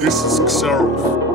This is Xerof.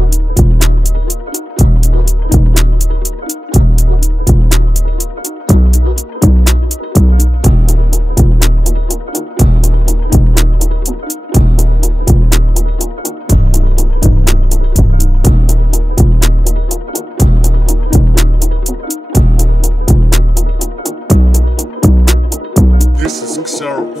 Xero.